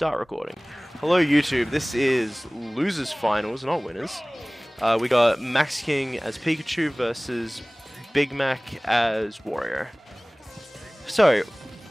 Start recording. Hello YouTube, this is losers finals, not winners. Uh, we got Max King as Pikachu versus Big Mac as Wario. So,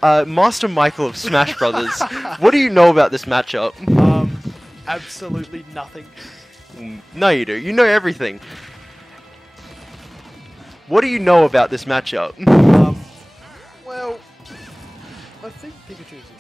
uh, Master Michael of Smash Brothers, what do you know about this matchup? Um, absolutely nothing. No, you do. You know everything. What do you know about this matchup? Um, well, I think Pikachu's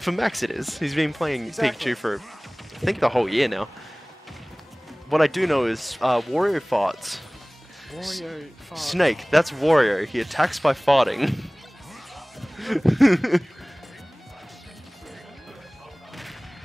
For Max, it is. He's been playing Exactly. Pikachu for, I think, the whole year now. What I do know is uh, Wario farts. Wario, fart. Snake, that's Wario. He attacks by farting.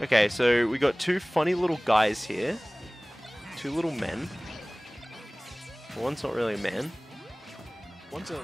okay, so we got two funny little guys here. Two little men. One's not really a man. One's an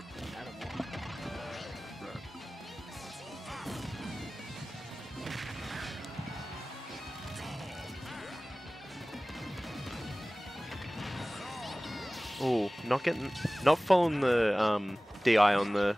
not getting, not following the um, DI on the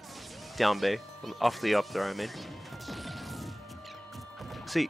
down B, off the up throw. I mean, see,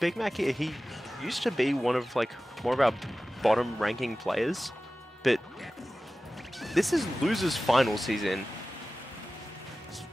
Big Mac here, he used to be one of like more of our bottom ranking players, but this is losers finals he's in.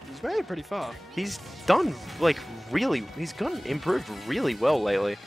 He's made it pretty far. He's done like really, he's gotten improved really well lately.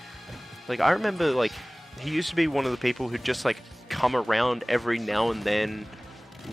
Like I remember like he used to be one of the people who just like come around every now and then,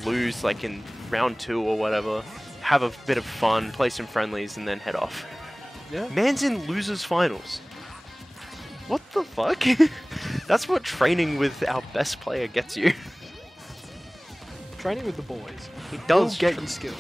lose like in round two or whatever, have a bit of fun, play some friendlies, and then head off. Yeah. Man's in losers finals. What the fuck? That's what training with our best player gets you. Training with the boys. He does get you skill.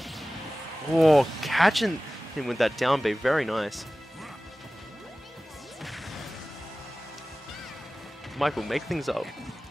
Oh, catching him with that down B, very nice. Michael, make things up.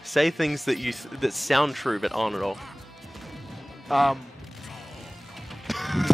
Say things that you th that sound true but aren't at all. Um,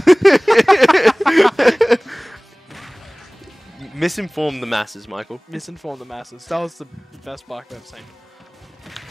Misinform the masses, Michael. misinform the masses. That was the best bike I've ever seen.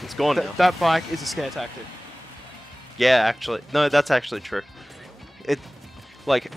It's gone Th- now. that bike is a scare tactic. Yeah, actually, no, that's actually true. It, like,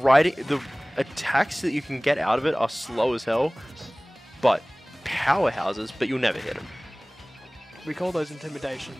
riding the attacks that you can get out of it are slow as hell, but powerhouses. But you'll never hit them We call those intimidation.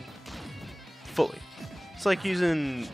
fully. It's like using.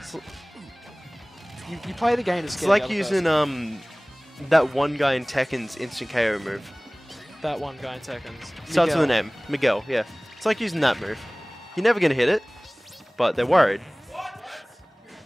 It's, You, you play the game to it's scare the like other using um that one guy in Tekken's instant KO move. that one guy in seconds. Starts with an. M. Miguel. Yeah. It's like using that move. You're never gonna hit it, but they're worried.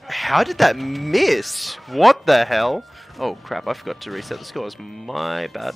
How did that miss? What the hell? Oh crap! I forgot to reset the scores. My bad.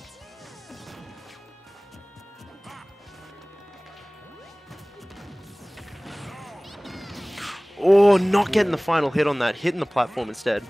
Oh, not getting the final hit on that. Hitting the platform instead.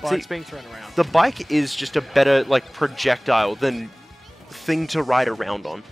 Bikes See- being thrown around. The bike is just a better like projectile than thing to ride around on.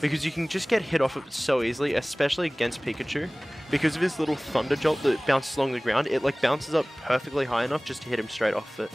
Because you can just get hit off of it so easily, especially against Pikachu. Because of his little thunder jolt that bounces along the ground, it like bounces up perfectly high enough just to hit him straight off it.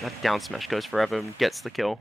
That down smash goes forever and gets the kill.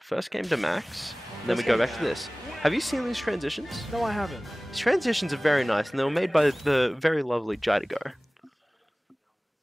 First game to max, and then we go back to this. Have you seen these transitions? No, I haven't. These transitions are very nice, and they were made by the very lovely Jaidago.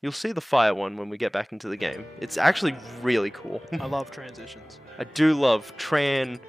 You'll see the fire one when we get back into the game. It's actually really cool. I love transitions. I do love Tran.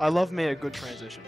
I love me a good transition.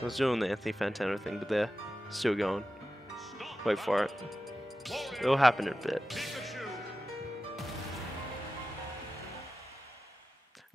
I was doing the Anthony Fantano thing, but they're still going. Wait for it. It'll happen in a bit.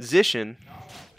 Zishin.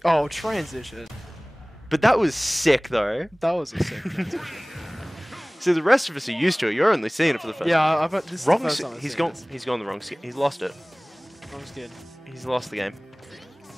Oh, transition. But that was sick, though. That was a sick transition. See, the rest of us are used to it. You're only seeing it for the first yeah, I've this is Wrong. the first time I've he's seen gone. this. He's gone the wrong. sk- He's lost it. I'm scared. He's lost the game.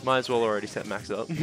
Might as well already set Max up.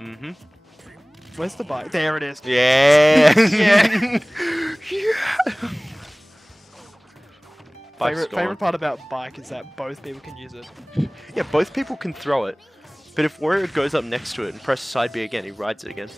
mm-hmm. Where's the bike? There it is. Yeah. Yeah. Yeah. Favorite, favorite part about bike is that both people can use it. Yeah, both people can throw it. But if Wario goes up next to it and presses side B again, he rides it again.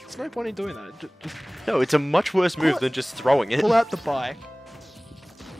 There's no point in doing that. Ju- Just No, it's a much worse move than just throwing it. pull out the bike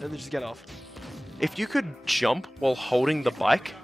and then just get off. If you could jump while holding the bike,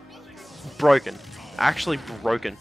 broken. Actually broken.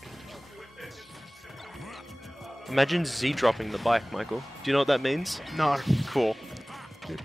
Imagine Z dropping the bike, Michael. Do you know what that means? No. Cool.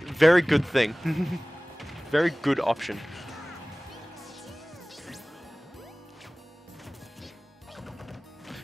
Very good thing. Very good option.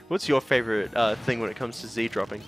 What's your favorite uh, thing when it comes to Z dropping?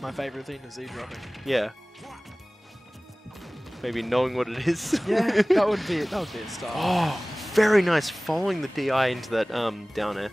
My favorite thing is Z dropping. Yeah. Maybe knowing what it is. Yeah, that would be that would be a start. Oh, very nice. Following the DI into that um down air.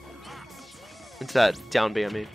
Into that down B, I mean.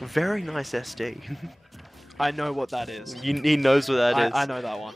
Very nice SD. I know what that is. you, he knows what that I, is. I know that one.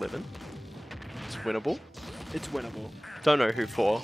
Living. It's winnable. It's winnable. Don't know who for,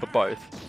but both.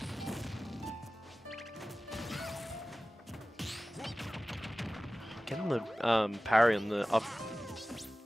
Um, parry on the up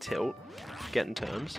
tilt, getting terms.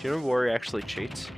Do you know Wario actually cheats?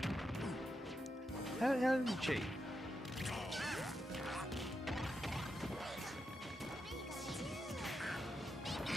How, how did he cheat?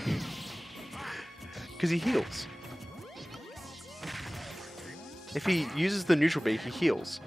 Because he heals. If he uses the neutral B, he heals.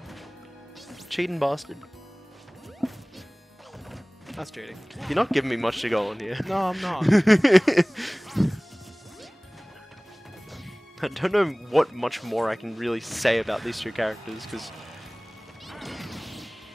Cheating bastard. You're not giving me much to go on here. No, I'm not. I don't know what much more I can really say about these two characters because.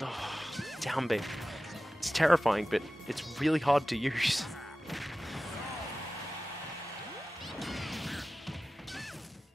Oh, down B. It's terrifying, but it's really hard to use.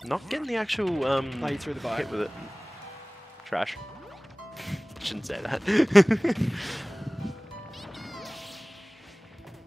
Not getting the actual um, oh, you threw the bike. hit with it. Trash. Shouldn't say that.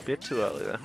Bit too early there.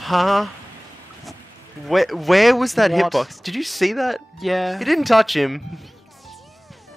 Huh? Where where was that What? hitbox? Did you see that? Yeah. He didn't touch him.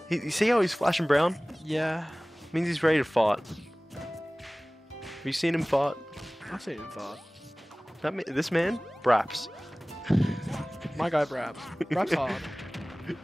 He, you see how he's flashing brown? Yeah. Means he's ready to fart. Have you seen him fart? I've seen him fart. That ma- this man, Braps. My guy Brabs. Brabs hard.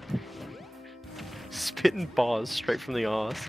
Spitting bars straight from the arse.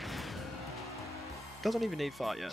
Doesn't even need fart yet.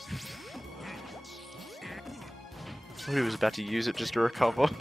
Thought he was about to use it just to recover.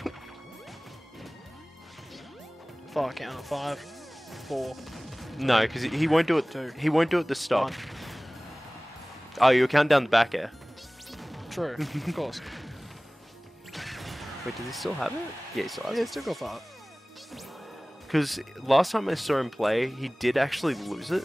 Fire counter. Five. Four. no, because he, he won't do it. Two. He won't do it the stop. One. Oh, you'll count down the back air. True. of course. Wait, does he still have it? Yeah, he still has Yeah, it. still go fart. Because last time I saw him play, he did actually lose it.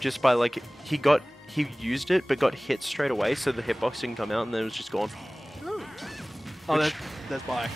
Just by like he got he used it but got hit straight away, so the hitbox didn't come out, and then it was just gone. Oh, there's, there's bike.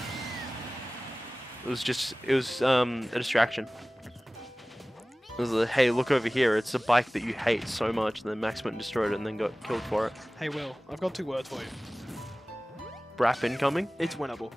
It was just it was um a distraction. It was a hey look over here, it's a bike that you hate so much, and then Max went and destroyed it, and then got killed for it. Hey, Will. I've got two words for you. Brap incoming. It's winnable.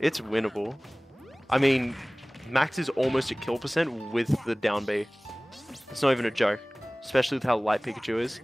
It's winnable. I mean, Max is almost at kill percent with the down B. It's not even a joke, especially with how light Pikachu is.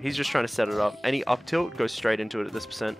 He's just trying to set it up. Any up tilt goes straight into it at this percent.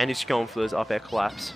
And he's going for those up air collapse.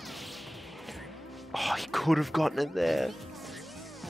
Oh, he could have gotten it there.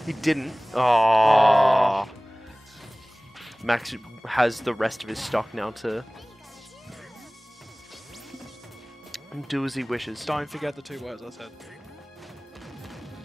He didn't. Oh. Max has the rest of his stock now to do as he wishes. Don't forget the two words I said.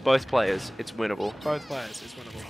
Both players, it's winnable. Both players. It's winnable.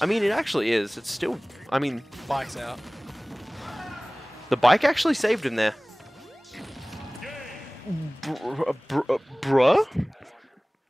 I mean, it actually is. It's still. I mean, Bike's out. the bike actually saved him there. Br- br- uh, bruh?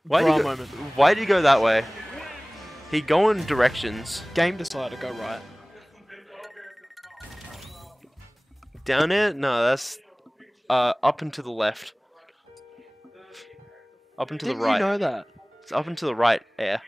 Why Bruh go, moment. why did he go that way? He going directions. Game decided to go right. Down it? No, that's uh, up and to the left. Up and to Didn't the right. you know that? It's up and to the right air.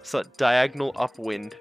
It's that diagonal upwind.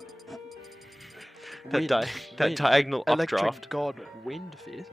That, Wind. di- that Wind. diagonal Electric updraft. God Wind Fist.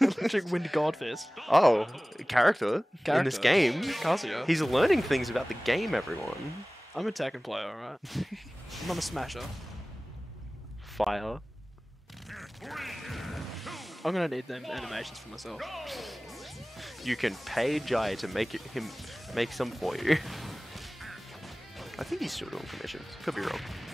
Electric Wind God Fist. Oh, character, in this game. He's learning things about the game, everyone. I'm a Tekken player, alright? I'm not a smasher. Fire. I'm gonna need them animations for myself. You can pay Jai to make it, him make some for you. I think he's still doing commissions. Could be wrong.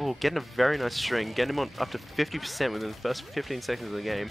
Oh, getting a very nice string. Getting him on up to 50% within the first 15 seconds of the game.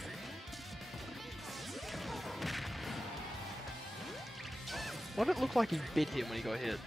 Why did it look like he bit him when he got hit?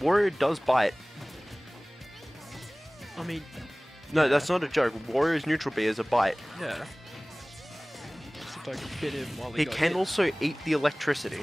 Wario does bite. I mean, No, that's not a joke. Wario's neutral B is a bite. yeah. Just like he bit him while he, can hit. also eat the electricity.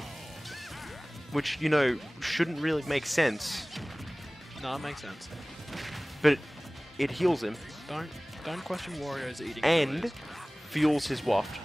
Which, you know, shouldn't really make sense. No, it makes sense. But it heals him Don't don't question Wario's eating. and abilities. fuels his waft.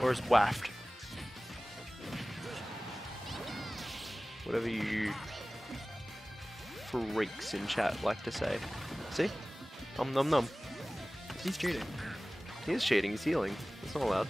Or his waft. Whatever you freaks in chat like to say. See? Um num num. he's cheating. He is cheating, he's healing. That's not allowed.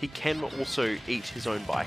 He can also eat his own bike.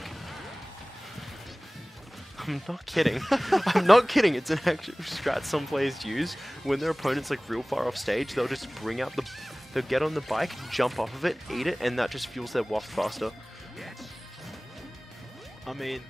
I'm not kidding. I'm not kidding. It's an actual strat some players use when their opponent's like real far off stage. They'll just bring out the, they'll get on the bike, jump off of it, eat it, and that just fuels their waft faster. I mean,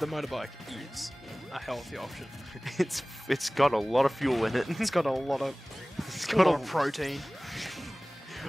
the motorbike is a healthy option. It's it's got a lot of fuel in it. It's got a lot of it's got a lot a, of protein,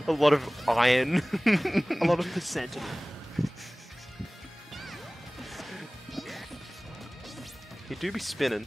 a lot of iron. a lot of percent He do be spinning.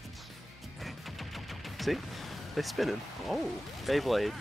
See? They're spinning. Oh. Beyblade.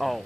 Oh.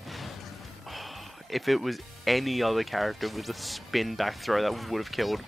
If it was any other character with a spin back throw, that would have killed.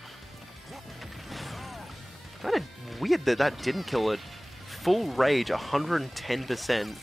Kind of weird that that didn't kill it. Full rage, 110%.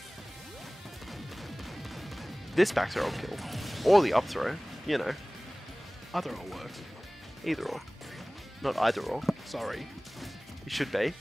This back throw will kill. Or the up throw, you know. Either all works. Either or. Not either or. Sorry. It should be. I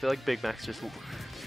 feel like Big Mac's just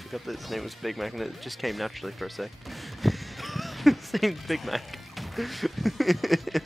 forgot that his name was Big Mac and it just came naturally for a sec. Saying Big Mac.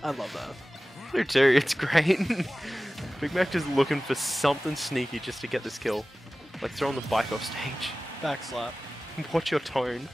I love that. Me too, it's great. Big Mac just looking for something sneaky just to get this kill. Like throwing the bike off stage. Back slap. Watch your tone.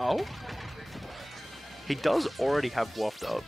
Oh? He does already have waft up.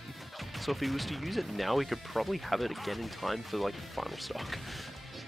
So if he was to use it now, he could probably have it again in time for like final stock.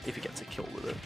If he gets a kill with it.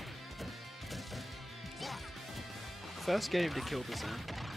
First game to kill this end.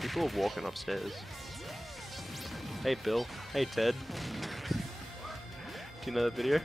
People are walking upstairs. Hey Bill. Hey Ted. Do you know that video?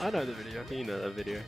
I know the video. you know that video.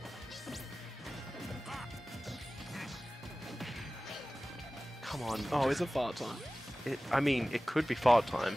Come on. Oh, it's a fart time. It, I mean, it could be fart time.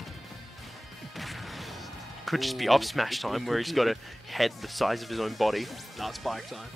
Could just be Ooh, up smash time where he's got a head the size of his own body. No, it's bike time.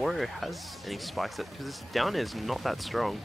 I Wario has any spikes because this down air is not that strong.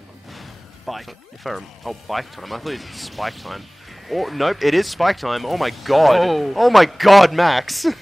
Bike. If I oh bike time, I thought it was spike time. Oh nope, it is spike time. Oh my god. Oh. Oh my god, Max.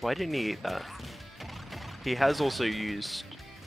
Why didn't he eat that? He has also used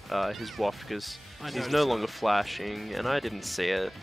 uh, his waft because he's no longer flashing, and I didn't see it.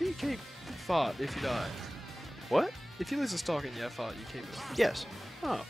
Do you keep fart if you die? What? If you lose a stock and you have fart, you keep it. Yes. Oh.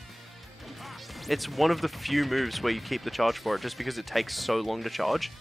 It's one of the few moves where you keep the charge for it just because it takes so long to charge.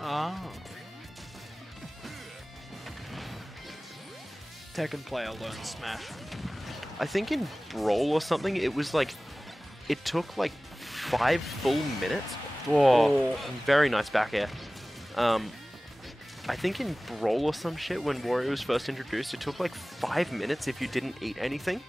Ah. Tekken player learns Smash. I think in Brawl or something, it was like, it took like five full minutes. Oh, very nice back air. Um, I think in Brawl or some shit, when Wario was first introduced, it took like five minutes if you didn't eat anything.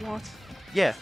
What? Yeah,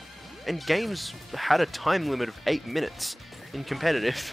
and games had a time limit of eight minutes. in competitive.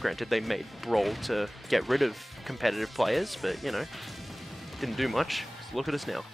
Granted, they made Brawl to get rid of competitive players, but you know, didn't do much. Look at us now.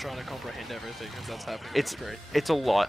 Trying to comprehend everything as that's happening. It's great. it's a lot.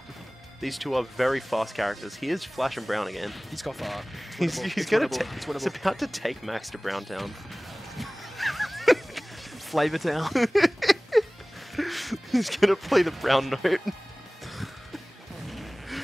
These two are very fast characters. Here's Flash and Brown again. He's got far. He's, he's It's gonna winnable. It's winnable. about to take Max to Browntown. Flavor Town. he's gonna play the brown note.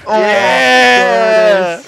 Oh, yeah!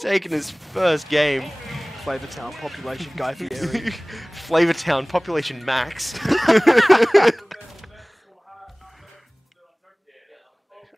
Taking his first game. Flavor Town population Guy Fieri. Flavortown population max.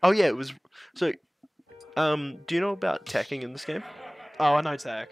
oh yeah, it was so. Um, do you know about teching in this game? oh, I know Tag.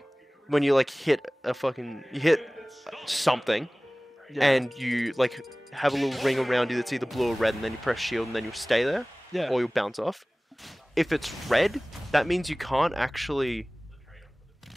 When you like hit a fucking you hit something Yeah. and you like have a little ring around you that's either blue or red, and then you press shield and then you'll stay there yeah. or you'll bounce off. If it's red, that means you can't actually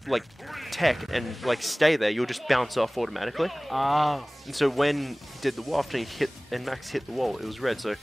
like tech and like stay there. You'll just bounce off automatically. Ah. And so when he did the waft and he hit and Max hit the wall, it was red. So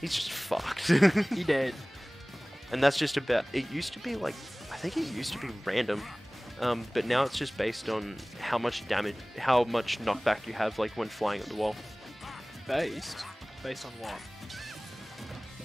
he's just fucked. He dead. and that's just about. It used to be like I think it used to be random, um, but now it's just based on how much damage, how much knockback you have, like when flying at the wall. Based. Based on what?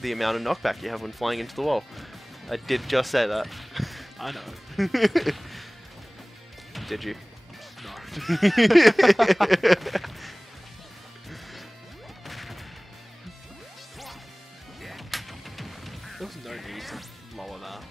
The amount of knockback you have when flying into the wall. I did just say that. I know. did you? No. There was no need to lower that.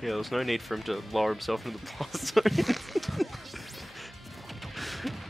Yeah, there's no need for him to lower himself into the blast zone.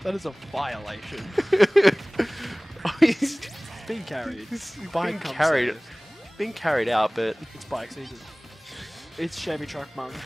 That is a violation. oh, he's, being carried. he's Bike being comes carried, being carried out, but It's bike season. It's Chevy Truck Month.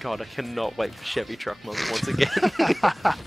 God, I cannot wait for Chevy Truck Month once again.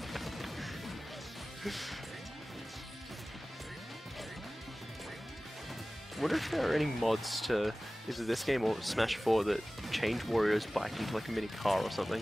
wonder if there are any mods to either this game or Smash 4 that change Wario's bike into like a mini car or something.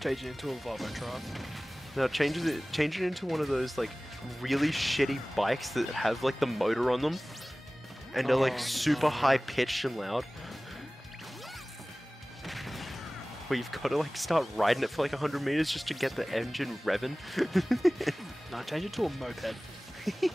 Change it into a Volvo truck. No, changes it change it into one of those like really shitty bikes that have like the motor on them and are like Oh, super no. high pitched and loud. Where you've got to like start riding it for like 100 meters just to get the engine revving. No, change it to a moped.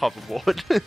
Hoverboard.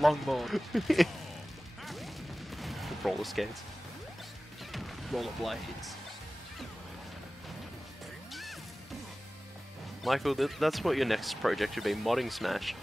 Longboard. Roller skates. Roller blades. Michael, th- that's what your next project should be, modding Smash.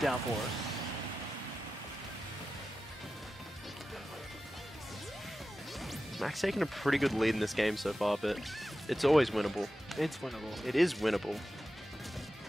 Down for it. Max taking a pretty good lead in this game so far, but it's always winnable. It's winnable. It is winnable.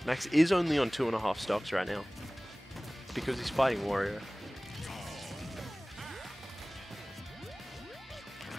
Max is only on two and a half stocks right now. Because he's fighting Wario.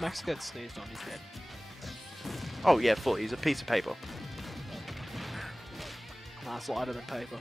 Max gets sneezed on his head. Oh yeah, fully. He's a piece of paper. Nah, it's lighter than paper.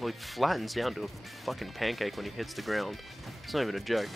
Well, he flattens down to a fucking pancake when he hits the ground. It's not even a joke.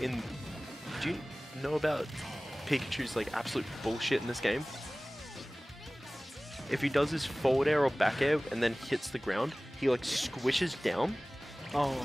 In, do you know about Pikachu's like absolute bullshit in this game? If he does his forward air or back air and then hits the ground, he like squishes down, Oh.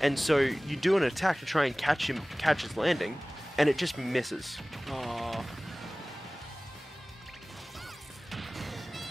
and so you do an attack to try and catch him, catch his landing, and it just misses. Oh.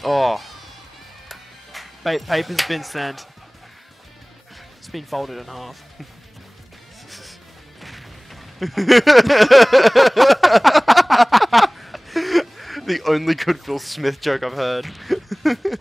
Oh, Pa- paper's been sent. It's been folded in half. the only good Phil Smith joke I've heard.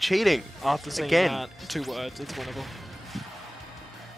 Cheating. After seeing Again. that, two words, it's winnable.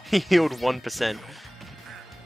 He healed 1%.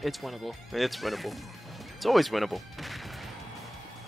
It's winnable. It's winnable. It's always winnable.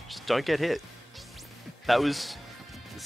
Just don't get hit. That was...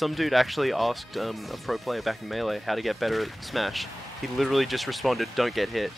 Some dude actually asked um, a pro player back in Melee how to get better at Smash. He literally just responded, don't get hit.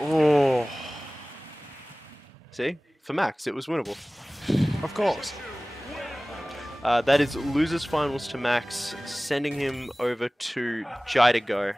Oh. See? For Max, it was winnable. Of course. Uh, that is losers finals to Max, sending him over to Jai to go.